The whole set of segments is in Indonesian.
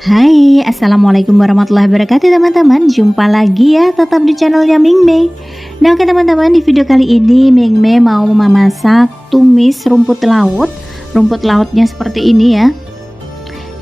Hai, Assalamualaikum warahmatullahi wabarakatuh teman-teman. Jumpa lagi ya tetap di channelnya Ming Mei. Nah oke teman-teman di video kali ini Ming Mei mau memasak tumis rumput laut Rumput lautnya seperti ini ya.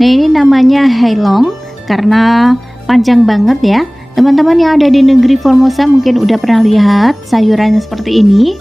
Nah ini namanya hailong Karena panjang banget ya. Teman-teman yang ada di negeri Formosa mungkin udah pernah lihat sayurannya seperti ini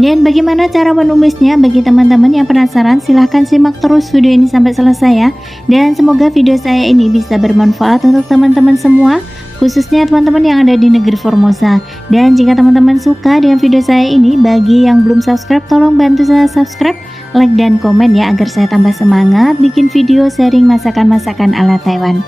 dan bagaimana cara menumisnya bagi teman-teman yang penasaran silahkan simak terus video ini sampai selesai ya. Dan semoga video saya ini bisa bermanfaat untuk teman-teman semua Khususnya teman-teman yang ada di negeri Formosa. Dan jika teman-teman suka dengan video saya ini Bagi yang belum subscribe tolong bantu saya subscribe Like dan komen ya agar saya tambah semangat Bikin video sharing masakan-masakan ala Taiwan.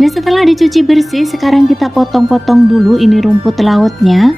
Nah setelah dicuci bersih sekarang kita potong-potong dulu ini rumput lautnya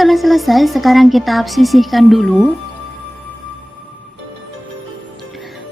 Setelah selesai, sekarang kita sisihkan dulu.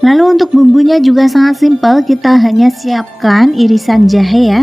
Lalu untuk bumbunya juga sangat simpel, kita hanya siapkan irisan jahe ya.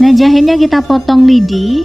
Nah, jahenya kita potong lidi.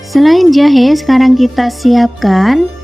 Selain jahe, sekarang kita siapkan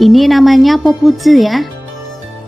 ini namanya popuzi ya.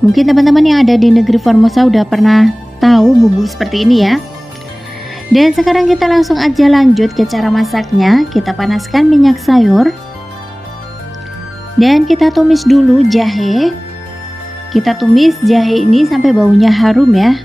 Mungkin teman-teman yang ada di negeri Formosa udah pernah tahu bumbu seperti ini ya. Dan sekarang kita langsung aja lanjut ke cara masaknya. Kita panaskan minyak sayur. Dan kita tumis dulu jahe. Kita tumis jahe ini sampai baunya harum ya.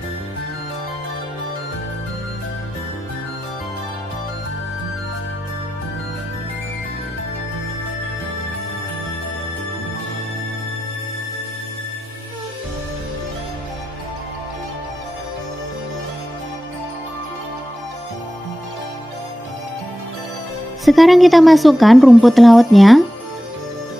Sekarang kita masukkan rumput lautnya.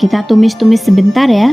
Kita tumis-tumis sebentar ya.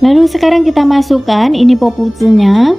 Lalu sekarang kita masukkan ini poputsinya.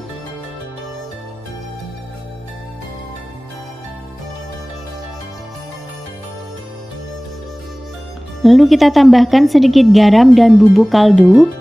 Lalu kita tambahkan sedikit garam dan bubuk kaldu.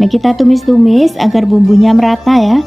Nah, kita tumis-tumis agar bumbunya merata ya.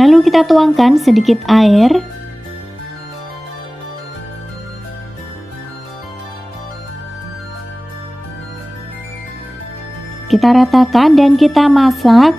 Lalu kita tuangkan sedikit air. Kita ratakan dan kita masak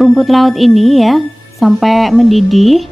rumput laut ini ya sampai mendidih.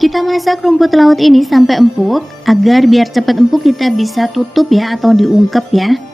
Kita masak rumput laut ini sampai empuk agar biar cepat empuk kita bisa tutup ya atau diungkep ya.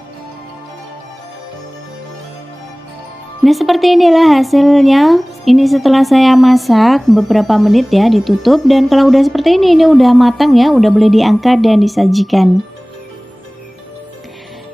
Nah seperti inilah hasilnya. Ini setelah saya masak beberapa menit ya ditutup. Dan kalau udah seperti ini ini udah matang ya udah boleh diangkat dan disajikan.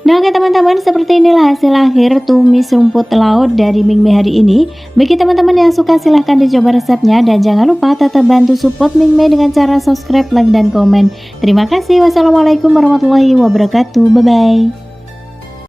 Nah oke teman-teman seperti inilah hasil akhir tumis rumput laut dari Ming Mei hari ini. Bagi teman-teman yang suka silahkan dicoba resepnya. Dan jangan lupa tetap bantu support Ming Mei dengan cara subscribe, like, dan komen. Terima kasih. Wassalamualaikum warahmatullahi wabarakatuh. Bye bye